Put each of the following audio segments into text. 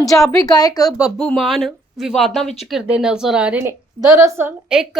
ਪੰਜਾਬੀ ਗਾਇਕ ਬੱਬੂ ਮਾਨ ਵਿਵਾਦਾਂ ਵਿੱਚ ਘਿਰਦੇ ਨਜ਼ਰ ਆ ਰਹੇ ਨੇ। ਦਰਅਸਲ ਇੱਕ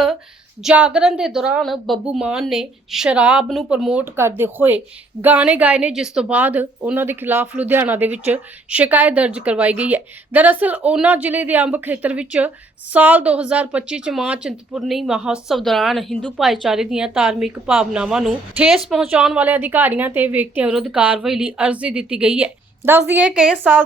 ਜਾਗਰਣ ਦੇ ਦੌਰਾਨ ਬੱਬੂ ਮਾਨ ਨੇ ਸ਼ਰਾਬ ਨੂੰ ਪ੍ਰਮੋਟ ਕਰਦੇ ਹੋਏ ਗਾਣੇ ਗਾਏ ਨੇ, ਜਿਸ ਤੋਂ ਬਾਅਦ ਉਹਨਾਂ ਦੇ ਖਿਲਾਫ ਲੁਧਿਆਣਾ ਦੇ ਵਿੱਚ ਸ਼ਿਕਾਇਤ ਦਰਜ ਕਰਵਾਈ ਗਈ ਹੈ। ਦਰਅਸਲ ਉਹਨਾਂ ਜ਼ਿਲ੍ਹੇ ਦੇ ਅੰਬ ਖੇਤਰ ਵਿੱਚ ਸਾਲ 2025 ਚ ਮਾਂ ਚਿੰਤਪੁਰਨੀ ਮਹੋਤਸਵ ਦੌਰਾਨ ਹਿੰਦੂ ਭਾਈਚਾਰੇ ਦੀਆਂ ਧਾਰਮਿਕ ਭਾਵਨਾਵਾਂ ਨੂੰ ਠੇਸ ਪਹੁੰਚਾਉਣ ਵਾਲੇ ਅਧਿਕਾਰੀਆਂ ਤੇ ਵਿਅਕਤੀਆਂ ਵਿਰੁੱਧ ਕਾਰਵਾਈ ਲਈ ਅਰਜ਼ੀ ਦਿੱਤੀ ਗਈ ਹੈ। ਦੱਸ ਦਈਏ ਕਿ ਸਾਲ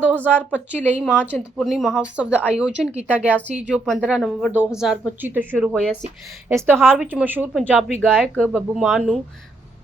2025 ਲਈ ਮਾਂ ਚਿੰਤਪੁਰਨੀ ਮਹੋਤਸਵ ਦਾ ਆਯੋਜਨ ਕੀਤਾ ਗਿਆ ਸੀ, ਜੋ 15 ਨਵੰਬਰ 2025 ਤੋਂ ਸ਼ੁਰੂ ਹੋਇਆ ਸੀ। ਇਸ ਤਿਉਹਾਰ ਵਿੱਚ ਮਸ਼ਹੂਰ ਪੰਜਾਬੀ ਗਾਇਕ ਬੱਬੂ ਮਾਨ ਨੂੰ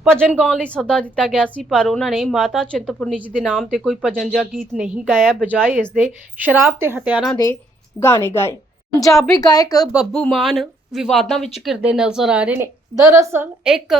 ਭਜਨ ਗਾਉਣ ਲਈ ਸੱਦਾ ਦਿੱਤਾ ਗਿਆ ਸੀ, ਪਰ ਉਹਨਾਂ ਨੇ ਮਾਤਾ ਚਿੰਤਪੁਰਨੀ ਜੀ ਦੇ ਨਾਮ ਤੇ ਕੋਈ ਭਜਨ ਜਾਂ ਗੀਤ ਨਹੀਂ ਗਾਇਆ, ਬਜਾਏ ਇਸ ਦੇ ਸ਼ਰਾਬ ਤੇ ਹਥਿਆਰਾਂ ਦੇ ਗਾਣੇ ਗਾਏ। ਪੰਜਾਬੀ ਗਾਇਕ ਬੱਬੂ ਮਾਨ ਵਿਵਾਦਾਂ ਵਿੱਚ ਘਿਰਦੇ ਨਜ਼ਰ ਆ ਰਹੇ ਨੇ। ਦਰਅਸਲ, ਇੱਕ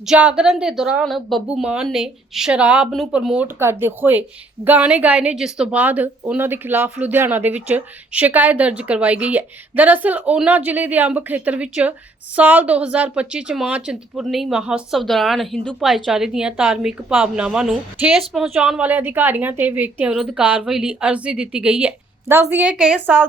ਜਾਗਰਣ ਦੇ ਦੌਰਾਨ ਬੱਬੂ ਮਾਨ ਨੇ ਸ਼ਰਾਬ ਨੂੰ ਪ੍ਰਮੋਟ ਕਰਦੇ ਹੋਏ ਗਾਣੇ ਗਾਏ ਨੇ, ਜਿਸ ਤੋਂ ਬਾਅਦ ਉਹਨਾਂ ਦੇ ਖਿਲਾਫ ਲੁਧਿਆਣਾ ਦੇ ਵਿੱਚ ਸ਼ਿਕਾਇਤ ਦਰਜ ਕਰਵਾਈ ਗਈ ਹੈ। ਦਰਅਸਲ, ਉਹਨਾਂ ਜ਼ਿਲ੍ਹੇ ਦੇ ਅੰਬ ਖੇਤਰ ਵਿੱਚ ਸਾਲ 2025 ਚ ਮਾਂ ਚਿੰਤਪੁਰਨੀ ਮਹੋਤਸਵ ਦੌਰਾਨ ਹਿੰਦੂ ਭਾਈਚਾਰੇ ਦੀਆਂ ਧਾਰਮਿਕ ਭਾਵਨਾਵਾਂ ਨੂੰ ਠੇਸ ਪਹੁੰਚਾਉਣ ਵਾਲੇ ਅਧਿਕਾਰੀਆਂ ਤੇ ਵਿਅਕਤੀਆਂ ਵਿਰੁੱਧ ਕਾਰਵਾਈ ਲਈ ਅਰਜ਼ੀ ਦਿੱਤੀ ਗਈ ਹੈ। ਦੱਸ ਦਈਏ ਕਿ ਸਾਲ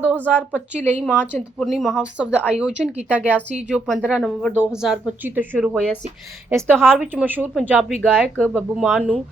2025 ਲਈ ਮਾਂ ਚਿੰਤਪੁਰਨੀ ਮਹੋਤਸਵ ਦਾ ਆਯੋਜਨ ਕੀਤਾ ਗਿਆ ਸੀ, ਜੋ 15 ਨਵੰਬਰ 2025 ਤੋਂ ਸ਼ੁਰੂ ਹੋਇਆ ਸੀ। ਇਸ ਤਿਉਹਾਰ ਵਿੱਚ ਮਸ਼ਹੂਰ ਪੰਜਾਬੀ ਗਾਇਕ ਬੱਬੂ ਮਾਨ ਨੂੰ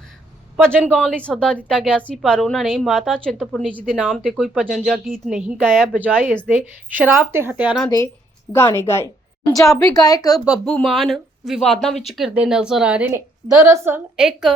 ਭਜਨ ਗਾਉਣ ਲਈ ਸੱਦਾ ਦਿੱਤਾ ਗਿਆ ਸੀ, ਪਰ ਉਹਨਾਂ ਨੇ ਮਾਤਾ ਚਿੰਤਪੁਰਨੀ ਜੀ ਦੇ ਨਾਮ ਤੇ ਕੋਈ ਭਜਨ ਜਾਂ ਗੀਤ ਨਹੀਂ ਗਾਇਆ, ਬਜਾਏ ਇਸ ਦੇ ਸ਼ਰਾਬ ਤੇ ਹਥਿਆਰਾਂ ਦੇ ਗਾਣੇ ਗਾਏ। ਪੰਜਾਬੀ ਗਾਇਕ ਬੱਬੂ ਮਾਨ ਵਿਵਾਦਾਂ ਵਿੱਚ ਘਿਰਦੇ ਨਜ਼ਰ ਆ ਰਹੇ ਨੇ। ਦਰਅਸਲ ਇੱਕ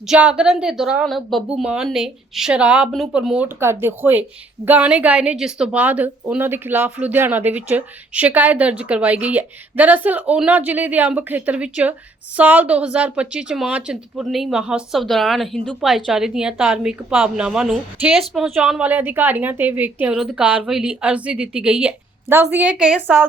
ਜਾਗਰਣ ਦੇ ਦੌਰਾਨ ਬੱਬੂ ਮਾਨ ਨੇ ਸ਼ਰਾਬ ਨੂੰ ਪ੍ਰਮੋਟ ਕਰਦੇ ਹੋਏ ਗਾਣੇ ਗਾਏ ਨੇ, ਜਿਸ ਤੋਂ ਬਾਅਦ ਉਹਨਾਂ ਦੇ ਖਿਲਾਫ ਲੁਧਿਆਣਾ ਦੇ ਵਿੱਚ ਸ਼ਿਕਾਇਤ ਦਰਜ ਕਰਵਾਈ ਗਈ ਹੈ। ਦਰਅਸਲ ਉਹਨਾਂ ਜ਼ਿਲ੍ਹੇ ਦੇ ਅੰਬ ਖੇਤਰ ਵਿੱਚ ਸਾਲ 2025 ਚ ਮਾਂ ਚਿੰਤਪੁਰਨੀ ਮਹੋਤਸਵ ਦੌਰਾਨ ਹਿੰਦੂ ਭਾਈਚਾਰੇ ਦੀਆਂ ਧਾਰਮਿਕ ਭਾਵਨਾਵਾਂ ਨੂੰ ਠੇਸ ਪਹੁੰਚਾਉਣ ਵਾਲੇ ਅਧਿਕਾਰੀਆਂ ਤੇ ਵਿਅਕਤੀਆਂ ਵਿਰੁੱਧ ਕਾਰਵਾਈ ਲਈ ਅਰਜ਼ੀ ਦਿੱਤੀ ਗਈ ਹੈ। ਦੱਸ ਦਈਏ ਕਿ ਸਾਲ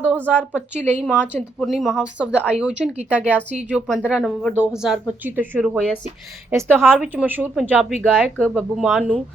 2025 ਲਈ ਮਾਂ ਚਿੰਤਪੁਰਨੀ ਮਹੋਤਸਵ ਦਾ ਆਯੋਜਨ ਕੀਤਾ ਗਿਆ ਸੀ, ਜੋ 15 ਨਵੰਬਰ 2025 ਤੋਂ ਸ਼ੁਰੂ ਹੋਇਆ ਸੀ। ਇਸ ਤਿਉਹਾਰ ਵਿੱਚ ਮਸ਼ਹੂਰ ਪੰਜਾਬੀ ਗਾਇਕ ਬੱਬੂ ਮਾਨ ਨੂੰ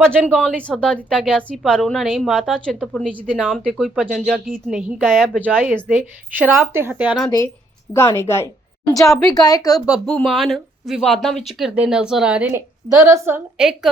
ਭਜਨ ਗਾਉਣ ਲਈ ਸੱਦਾ ਦਿੱਤਾ ਗਿਆ ਸੀ, ਪਰ ਉਹਨਾਂ ਨੇ ਮਾਤਾ ਚਿੰਤਪੁਰਨੀ ਜੀ ਦੇ ਨਾਮ ਤੇ ਕੋਈ ਭਜਨ ਜਾਂ ਗੀਤ ਨਹੀਂ ਗਾਇਆ, ਬਜਾਏ ਇਸ ਦੇ ਸ਼ਰਾਬ ਤੇ ਹਥਿਆਰਾਂ ਦੇ ਗਾਣੇ ਗਾਏ। ਪੰਜਾਬੀ ਗਾਇਕ ਬੱਬੂ ਮਾਨ ਵਿਵਾਦਾਂ ਵਿੱਚ ਘਿਰਦੇ ਨਜ਼ਰ ਆ ਰਹੇ ਨੇ। ਦਰਅਸਲ, ਇੱਕ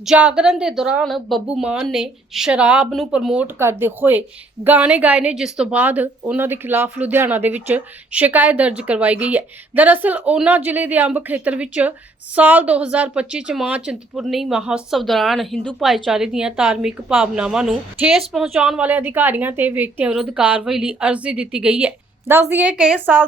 ਜਾਗਰਣ ਦੇ ਦੌਰਾਨ ਬੱਬੂ ਮਾਨ ਨੇ ਸ਼ਰਾਬ ਨੂੰ ਪ੍ਰਮੋਟ ਕਰਦੇ ਹੋਏ ਗਾਣੇ ਗਾਏ ਨੇ, ਜਿਸ ਤੋਂ ਬਾਅਦ ਉਹਨਾਂ ਦੇ ਖਿਲਾਫ ਲੁਧਿਆਣਾ ਦੇ ਵਿੱਚ ਸ਼ਿਕਾਇਤ ਦਰਜ ਕਰਵਾਈ ਗਈ ਹੈ। ਦਰਅਸਲ, ਉਹਨਾਂ ਜ਼ਿਲ੍ਹੇ ਦੇ ਅੰਬ ਖੇਤਰ ਵਿੱਚ ਸਾਲ 2025 ਚ ਮਾਂ ਚਿੰਤਪੁਰਨੀ ਮਹੋਤਸਵ ਦੌਰਾਨ ਹਿੰਦੂ ਭਾਈਚਾਰੇ ਦੀਆਂ ਧਾਰਮਿਕ ਭਾਵਨਾਵਾਂ ਨੂੰ ਠੇਸ ਪਹੁੰਚਾਉਣ ਵਾਲੇ ਅਧਿਕਾਰੀਆਂ ਤੇ ਵਿਅਕਤੀਆਂ ਵਿਰੁੱਧ ਕਾਰਵਾਈ ਲਈ ਅਰਜ਼ੀ ਦਿੱਤੀ ਗਈ ਹੈ। ਦੱਸ ਦਈਏ ਕਿ ਸਾਲ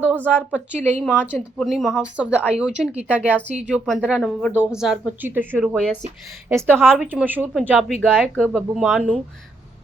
2025 ਲਈ ਮਾਂ ਚਿੰਤਪੁਰਨੀ ਮਹੋਤਸਵ ਦਾ ਆਯੋਜਨ ਕੀਤਾ ਗਿਆ ਸੀ, ਜੋ 15 ਨਵੰਬਰ 2025 ਤੋਂ ਸ਼ੁਰੂ ਹੋਇਆ ਸੀ। ਇਸ ਤਿਉਹਾਰ ਵਿੱਚ ਮਸ਼ਹੂਰ ਪੰਜਾਬੀ ਗਾਇਕ ਬੱਬੂ ਮਾਨ ਨੂੰ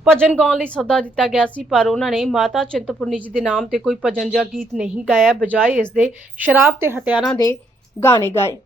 ਭਜਨ ਗਾਉਣ ਲਈ ਸੱਦਾ ਦਿੱਤਾ ਗਿਆ ਸੀ, ਪਰ ਉਹਨਾਂ ਨੇ ਮਾਤਾ ਚਿੰਤਪੁਰਨੀ ਜੀ ਦੇ ਨਾਮ ਤੇ ਕੋਈ ਭਜਨ ਜਾਂ ਗੀਤ ਨਹੀਂ ਗਾਇਆ, ਬਜਾਏ ਇਸ ਦੇ ਸ਼ਰਾਬ ਤੇ ਹਥਿਆਰਾਂ ਦੇ ਗਾਣੇ ਗਾਏ।